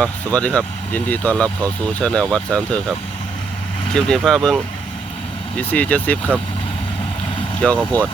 อ๋อสวัสดีครับ ยินดีต้อนรับเข้าสู่ช anel วัดสามเถอครับคลิปนี้พาเบิ้งดีซีเจ็ดสิบครับเกี่ยวข้าวโพด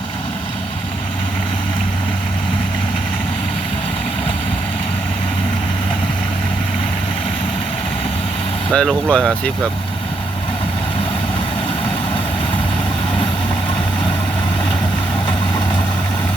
ได้ละหกร้อยห้าสิบครับ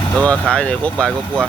แต่ว่าขายในหกบาทก็กลัวา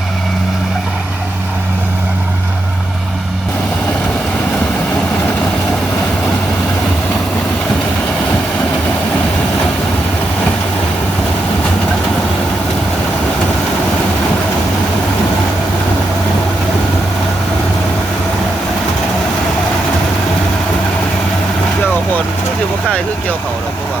คือสิบ่ใกล้คือเกี่ยวเขาหรอกเพราะว่า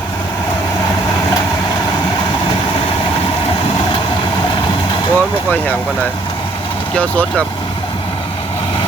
โอ้ยบ่ค่อยแห้งปานใดเกี่ยวสดครับ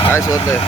ขายสดเลย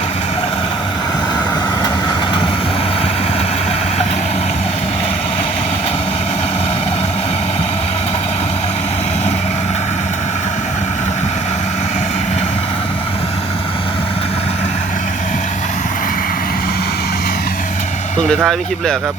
เพิ่งได้ถ่ายมีคลิปแรกครับ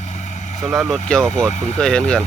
สำหรับรถเกี่ยวกับโพดเพิ่งเคยเห็นกัน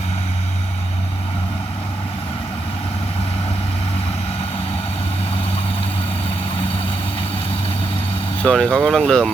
ช่วงนี้เขากำลังเริ่ม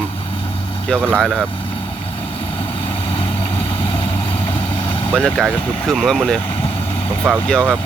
เกี่ยวกันหลายแล้วครับ บรรยากาศก็คึมคึมๆครับมื้อนี้ต้องฝ่าวเกี่ยวครับ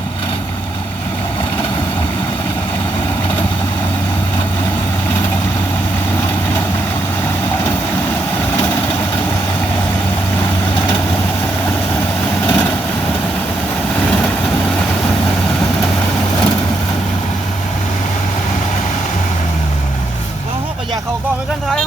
เอาเขาก็อยากเขากล้อง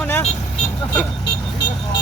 ไปกันท้ายเขาเนี่ย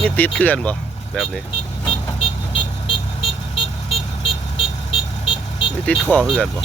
นี่ติดเคลื่อนบ่แบบนี้นี่ติดข้อเพื่อนบ่อ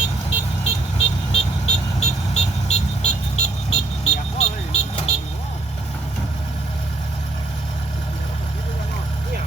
ยากว่าเลยเนี่ย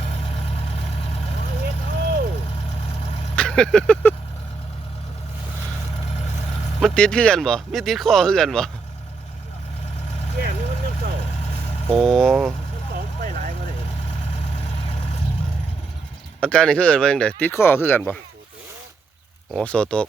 เอาเฮ็ดเอามันติดเคลื่อนบ่มีติดข้อเพื่อนบ่ แย่นี่มันยังเศร้า โอ้อาการนี่คือเอิ้นว่าจังไดติดข้อคือกันบ่โอ้โซโตก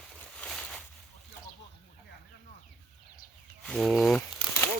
โอ้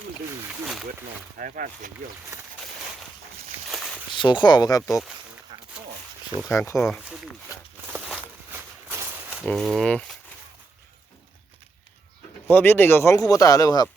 มันดึงดึงเบิดเนาะสายฟ้าเสียเดียวโซข้อบ่ครับตกขางข้อโซคางข้อก็ดึงกอืมหัวบิดนี่ก็ของคูโบตาเลยบ่ครับ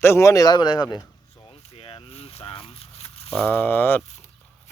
แต่หัวนี่หลายปานใดครับนี่สองแสนสามปาด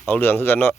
เอาเรื่องคือกันเนาะ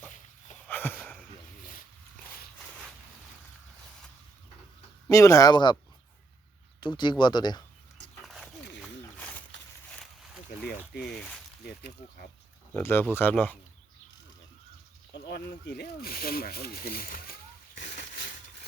มีปัญหาบ่ครับ จุกจิกว่าตัวนี้ก็จะเลี้ยวเต้เลี้ยวเต้ภูเขาแล้วผู้ครับเนาะอ่อนๆทีแล้วต้นหมากมันสิเป็น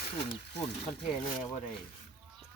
ฝุ่นฝุ่นคอนเทนเนอร์ว่าได้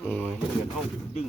อืมเหมือนห้องดึง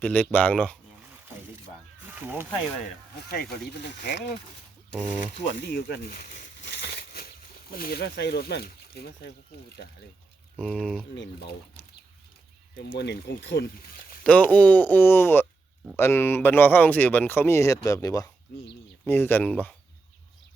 เป็นเล็กบางเนาะเนี่ยไข่เล็กบางสูงของไข่มาเลยของไข่เกาหลีมันต้องแข็งอืมส่วนดีอยู่กัน มันเห็นว่าใส่รถมันเห็นว่าใส่คู่คู่จ่าเลยอืมมันเน้นเบาจะโมเน้นคงทนแต่ว่าอูอูอันบ้านนอกเขาจังซี่บันเขามีเฮ็ดแบบนี้บ่นี่นี่มีคือกันบ่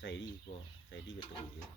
ใส่ดีกว่าใส่ดีกว่าตัวอื่น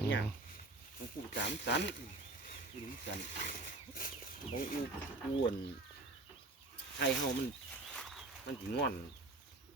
อือย่างมของคู่สามสันคู่นี้สันของอูอ้วนไข่เฮามัน มันสิงอน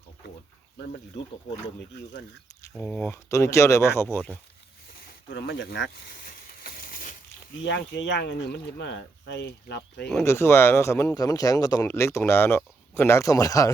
ข้าวโพดมันมันสิดูดข้าวโพดลมไปที่อยู่กันโอ้ตัวนี้เกี่ยวได้บ่ข้าวโพดน่ะตัวนั้นมันอยากหนักดีย่างเสียย่างอันนี้มันเห็นมาใส่รับใส่มันก็คือว่าเนาะคันมันคันมันแข็งก็ต้องเล็กตรงหนาเนาะก็หนักธรรมดาใ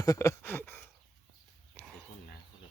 ส่คนนะคนละ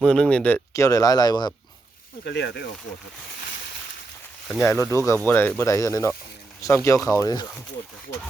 มือนึงนี่ได้เกี่ยวได้หลายๆบ่ครับมันก็เรียกได้ข้าวโพดครับ ขันใหญ่รถดูกับบ่ได้บ่ได้กันเนาะซ้ำเกี่ยวเขานี่ข้าวโพดข้าวโพด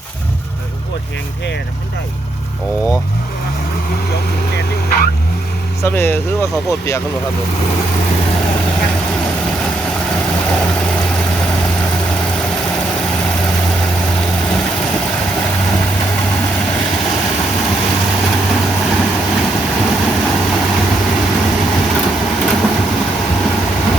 ข้าวโพดแห้งแท้น่ะมันได้โอ้มันกินเดี๋ยวกินแกนเร็วเลยซ้ำนี่คือว่าเขาวโพดเปียกกันบ่ครับผม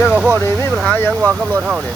เกี่ยวกับโพดนี่มีปัญหาหยังว่ากับรถเฮานี่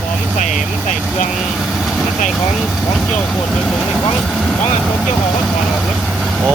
บ่มันใส่มันใส่เครื่องมันใส่ของของเกี่ยวโคตรโดยตรงนี่ของของอันของเกี่ยวของก็ถอดออกเลยโอ้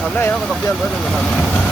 ทำได้เฮาก็ต้องเปลี่ยนเพิ่นนั่นแหละครับ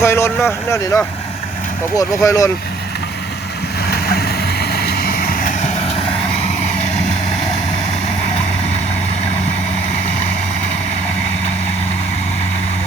ค่อยลนเนาะแนวนี้เนาะข้าวโพดบ่ค่อยลน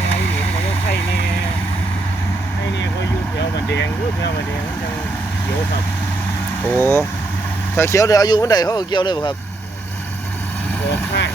ไอ้นี่มันก็ไข่แน่ไข่แน่ก็อยู่แถวบันแดงอยู่แถวบันแดงมันจังเขียวครับโอ้ถ้าเขียวเดี๋ยวอายุมันได้เขาก็เกี่ยวเลยบ่ครับออกค่าย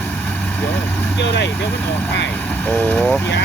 เดี๋ยวเกี่ยวได้เดี๋ยวมันออกค่ายโอ้เสีย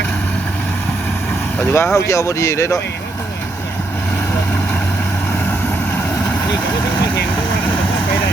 ปฏิว่าเข้าเจียวบดีเลยเนาะ นี่ก็ไม่ต้องไปแข่งด้วยมันก็ไปได้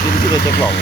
กินที่เป็นเจ็บหลง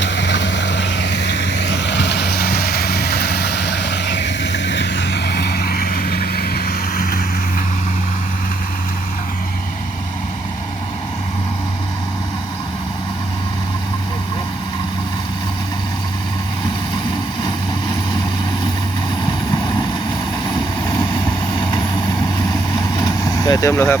ใก ล้เต็มแล้วครับ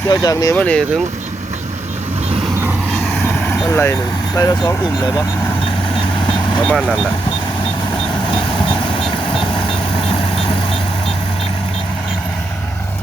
เที่ยวจากนี้มานี่ถึงมันไรหนึ่งไรละสองอุ่มเลยปะประมาณนั้นแหละ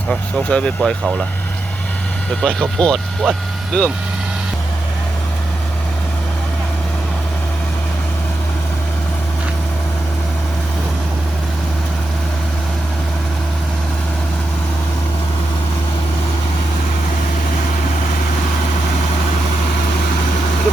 เอ๋อสงสัยไปปล่อยเขาละไปปล่อยข้าวโพดว้ายลืม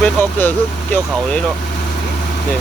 เป็นออกเกิดคือเกี่ยวเขาเลยเนาะนี่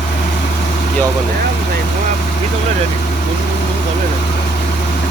เกี่ยวกันเนี่ยแล้วใส่เพราะว่าพี่ต้องเลยเดี๋ยวนี้หมุนหมุนหมุนก่อนเลยเลย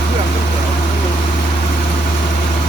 เครื่องต้องเกี่ยว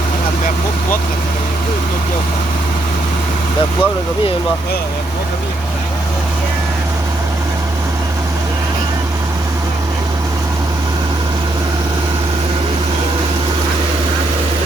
ต้องทำแบบพวกพวกกันอะไรคือตัวเกี่ยวของแบบพวกนึงก็มีเห็นบ่เออแบบพวกกันนี่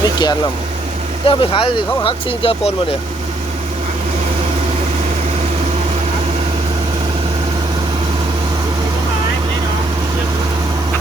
มีแกนนำจะไปขายสิเขาหักซิงเกิลปนมาเนี่ย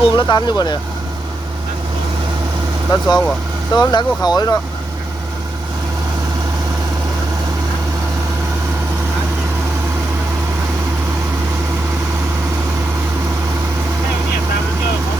อุ้มแล้วตันอยู่บ่เนี่ยตันสองบ่แต่ว่ามันหนักกว่าเขาไอ้เนาะเนามเจอเขา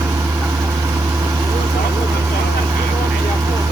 สองลูกสองปัญหาไหน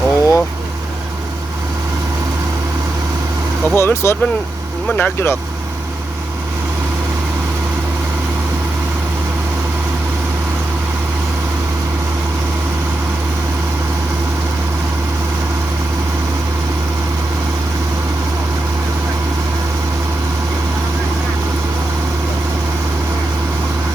โอ้ข้าวโพดมันสดมันมันหนักอยู่ดอก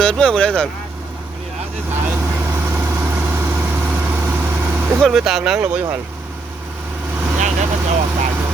เสิร์ชเมื่อบ่ได้สั่นนี่นะที่สายมีคนไปตากหนังหรือบ่อยู่หั่นย่างแล้วมันจะออกสายอยู่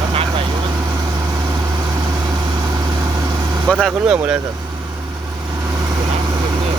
ประมาณไหนอยู่มันบ่ทางคนเมื่อบ่ได้สั่นน้ำมันเนี่ย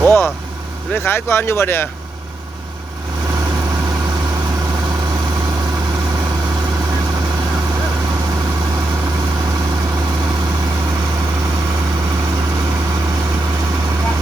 โอ้ไป ขายก่อนอยู่บ่เนี่ย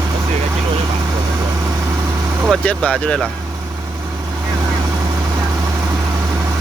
เขาเสียกันกิโลละบาทเพราะว่า7บาทอยู่ได้ล่ะ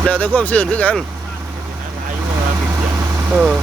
แล้วแต่ความซื่นคือกัน เออ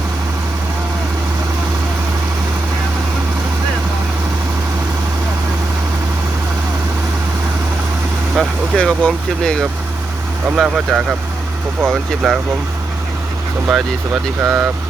อะโอเคครับผมคลิปนี้ครับอำนาจพระจ๋าครับพบกันคลิปหน้าครับผมสบายดีสวัสดีครับ